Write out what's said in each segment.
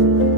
Yeah,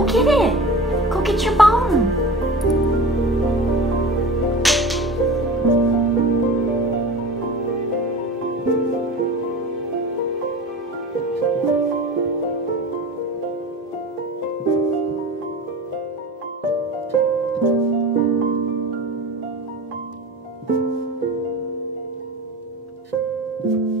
Play.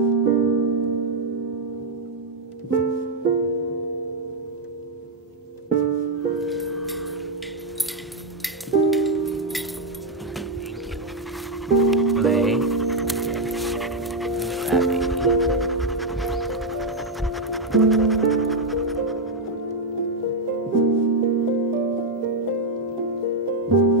Look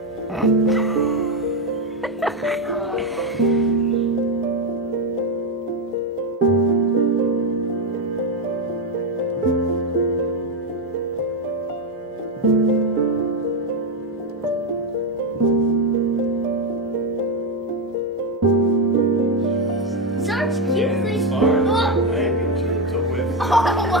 không muốn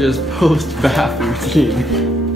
post bath routine.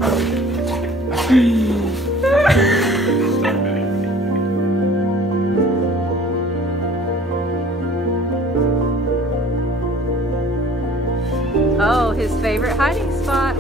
Oh, his favorite hiding spot.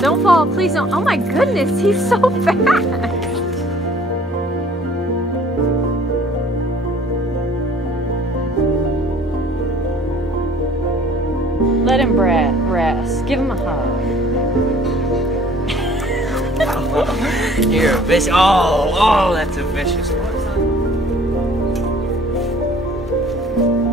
Don't fall, please don't. Oh my goodness, he's so fast. Him Brad rest. Give him a hug. You're a vicious. Oh, oh, that's a vicious one.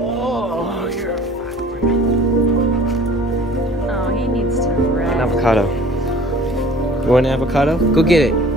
Oh, you're a fat boy. Oh, he needs to An avocado. You want an avocado? Go get it.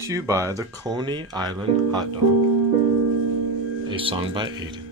To you by the Coney Island Hot Dog, a song by Aiden.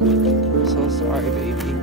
I'm so sorry, baby.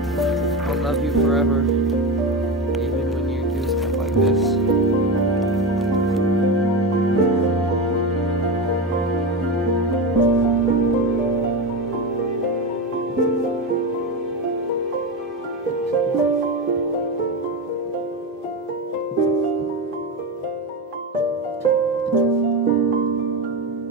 I'll love you forever. Even when you do stuff like this.